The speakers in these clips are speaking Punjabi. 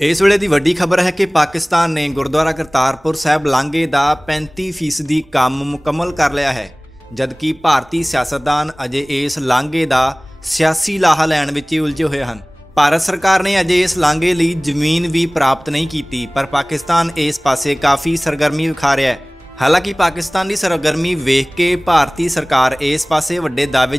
ਇਸ ਵੇਲੇ ਦੀ ਵੱਡੀ ਖਬਰ ਹੈ ਕਿ ਪਾਕਿਸਤਾਨ ਨੇ ਗੁਰਦੁਆਰਾ ਕਰਤਾਰਪੁਰ ਸਾਹਿਬ ਲਾਂਘੇ ਦਾ 35% ਕੰਮ ਮੁਕੰਮਲ ਕਰ ਲਿਆ ਹੈ, ਜਦਕਿ ਭਾਰਤੀ ਸਿਆਸਤਦਾਨ ਅਜੇ ਇਸ ਲਾਂਘੇ ਦਾ ਸਿਆਸੀ ਲਾਹਾ ਲੈਣ ਵਿੱਚ ਹੀ ਉਲਝੇ ਹੋਏ ਹਨ। ਭਾਰਤ ਸਰਕਾਰ ਨੇ ਅਜੇ ਇਸ ਲਾਂਘੇ ਲਈ ਜ਼ਮੀਨ ਵੀ ਪ੍ਰਾਪਤ ਨਹੀਂ ਕੀਤੀ, ਪਰ ਪਾਕਿਸਤਾਨ ਇਸ ਪਾਸੇ ਕਾਫੀ ਸਰਗਰਮੀ ਵਿਖਾ ਰਿਹਾ ਹੈ। ਹਾਲਾਂਕਿ ਪਾਕਿਸਤਾਨ ਦੀ ਸਰਗਰਮੀ ਵੇਖ ਕੇ ਭਾਰਤੀ ਸਰਕਾਰ ਇਸ ਪਾਸੇ ਵੱਡੇ ਦਾਅਵੇ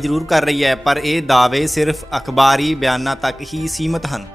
ਜ਼ਰੂਰ ਕਰ ਰਹੀ ਹੈ, ਪਰ ਇਹ ਦਾਅਵੇ ਸਿਰਫ ਅਖਬਾਰੀ ਬਿਆਨਾਂ ਤੱਕ ਹੀ ਸੀਮਤ ਹਨ।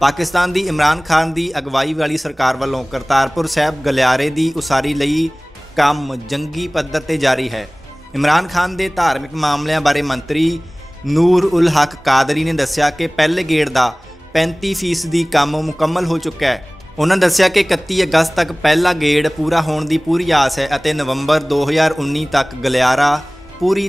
ਪਾਕਿਸਤਾਨ ਦੀ ਇਮਰਾਨ ਖਾਨ ਦੀ ਅਗਵਾਈ ਵਾਲੀ ਸਰਕਾਰ ਵੱਲੋਂ ਕਰਤਾਰਪੁਰ ਸਾਹਿਬ ਗਲਿਆਰੇ ਦੀ ਉਸਾਰੀ ਲਈ ਕੰਮ ਜੰਗੀ ਪੱਧਰ ਤੇ ਜਾਰੀ ਹੈ। ਇਮਰਾਨ ਖਾਨ ਦੇ ਧਾਰਮਿਕ ਮਾਮਲਿਆਂ ਬਾਰੇ ਮੰਤਰੀ ਨੂਰ ਉਲ ਹਕ ਕਾਦਰੀ ਨੇ ਦੱਸਿਆ ਕਿ ਪਹਿਲੇ ਗੇੜ ਦਾ 35% ਦੀ ਕੰਮ ਮੁਕੰਮਲ ਹੋ ਚੁੱਕਾ ਹੈ। ਉਹਨਾਂ ਦੱਸਿਆ ਕਿ 31 ਅਗਸਤ ਤੱਕ ਪਹਿਲਾ ਗੇੜ ਪੂਰਾ ਹੋਣ ਦੀ ਪੂਰੀ ਆਸ ਹੈ ਅਤੇ ਨਵੰਬਰ 2019 ਤੱਕ ਗਲਿਆਰਾ ਪੂਰੀ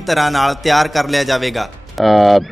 ਤਰ੍ਹਾਂ ਨਾਲ ਤਿਆਰ ਕਰ ਲਿਆ ਜਾਵੇਗਾ।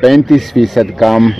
35% ਕੰਮ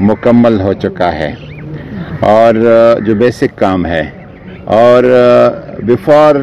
ਮੁਕੰਮਲ ਹੋ ਚੁੱਕਾ ਹੈ। और जो बेसिक काम है। और बिफोर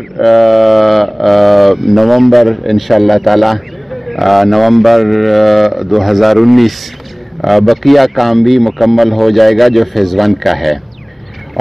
नवंबर इन ताला नवंबर अ, 2019 बकिया काम भी मुकम्मल हो जाएगा जो फ़ेज़ वन का है।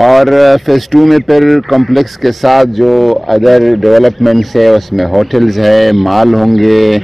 और फ़ेज़ टू में फिर कॉम्प्लेक्स के साथ जो अदर डेवलपमेंट्स है उसमें होटल्स है माल होंगे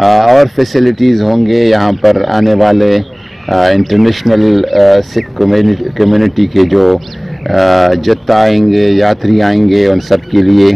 और फैसिलिटीज़ होंगे यहाँ पर आने वाले। इंटरनेशनल सिख कम्युनिटी के जो अ, जत्ता आएंगे यात्री आएंगे उन सब के लिए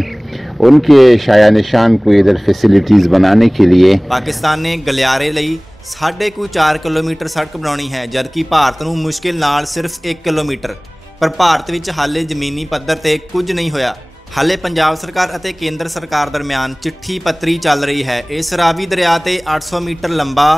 उनके शाया निशान को इधर फैसिलिटीज़ बनाने के लिए ਪਾਕਿਸਤਾਨ ਨੇ ਗਲਿਆਰੇ ਲਈ ਸਾਢੇ ਕੁ 4 ਕਿਲੋਮੀਟਰ ਸੜਕ ਬਣਾਉਣੀ ਹੈ ਜਦਕਿ ਭਾਰਤ ਨੂੰ ਮੁਸ਼ਕਿਲ ਨਾਲ ਸਿਰਫ 1 ਕਿਲੋਮੀਟਰ ਪਰ ਭਾਰਤ ਵਿੱਚ ਹਾਲੇ ਜ਼ਮੀਨੀ ਪੱਧਰ ਤੇ ਕੁਝ ਨਹੀਂ ਹੋਇਆ ਹਾਲੇ ਪੰਜਾਬ ਸਰਕਾਰ ਅਤੇ ਕੇਂਦਰ ਸਰਕਾਰ ਦਰਮਿਆਨ ਚਿੱਠੀ ਪੱਤਰੀ ਚੱਲ ਰਹੀ ਹੈ ਇਸ ਰਾਵੀ ਦਰਿਆ ਤੇ 800 ਮੀਟਰ ਲੰਬਾ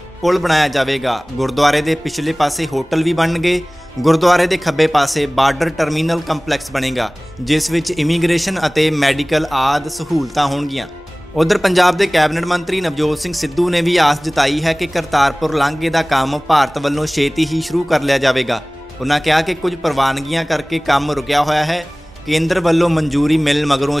ਪੁਲ ਬਣਾਇਆ ਜਾਵੇਗਾ। ਗੁਰਦੁਆਰੇ ਦੇ ਪਿਛਲੇ ਪਾਸੇ ਹੋਟਲ ਵੀ ਬਣਨਗੇ। ਗੁਰਦੁਆਰੇ ਦੇ ਖੱਬੇ ਪਾਸੇ ਬਾਰਡਰ ਟਰਮੀਨਲ ਕੰਪਲੈਕਸ ਬਣੇਗਾ, ਜਿਸ ਵਿੱਚ ਇਮੀਗ੍ਰੇਸ਼ਨ ਅਤੇ ਮੈਡੀਕਲ ਆਦ ਸਹੂਲਤਾਂ ਹੋਣਗੀਆਂ। ਉਧਰ ਪੰਜਾਬ ਦੇ ਕੈਬਨਿਟ ਮੰਤਰੀ ਨਵਜੋਤ ਸਿੰਘ ਸਿੱਧੂ ਨੇ ਵੀ ਆਸ ਜਤਾਈ ਹੈ ਕਿ ਕਰਤਾਰਪੁਰ ਲਾਂਘੇ ਦਾ ਕੰਮ ਭਾਰਤ ਵੱਲੋਂ ਛੇਤੀ ਹੀ ਸ਼ੁਰੂ ਕਰ ਲਿਆ ਜਾਵੇਗਾ। ਉਹਨਾਂ ਕਿਹਾ ਕਿ ਕੁਝ ਪ੍ਰਵਾਨਗੀਆਂ ਕਰਕੇ ਕੰਮ ਰੁਕਿਆ ਹੋਇਆ ਹੈ। ਕੇਂਦਰ ਵੱਲੋਂ ਮਨਜ਼ੂਰੀ ਮਿਲਣ ਮਗਰੋਂ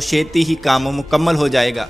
ਛੇਤੀ ਹੀ ਕੰਮ ਮੁਕੰਮਲ ਹੋ ਜਾਏਗਾ।